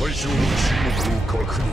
対象の沈黙を確認。